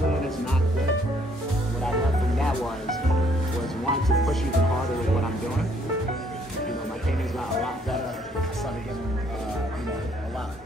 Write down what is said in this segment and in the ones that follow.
Even when it's not good, what I from that was was wanting to push even harder with what I'm doing. You know, my got a lot better. I started getting, uh, you know, a lot.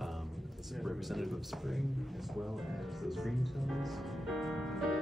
Um, it's representative of spring as well as those green tones.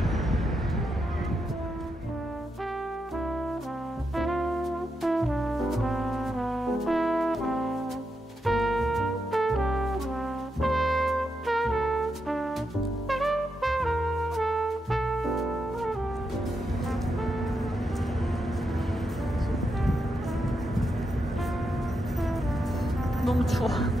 不错。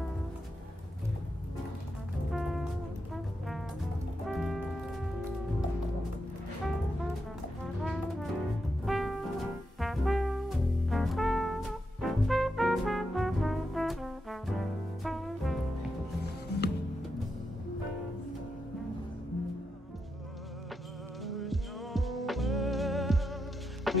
The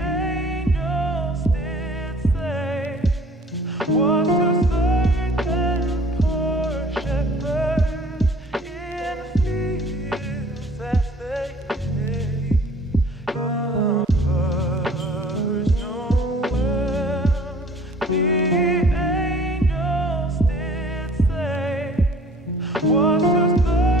angels did say, what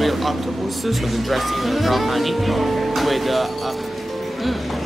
real octopus, so the dressing is raw honey with uh, uh,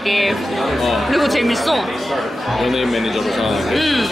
함께 어 그리고 재밌어. 연예인 매니저로 생각하게? 음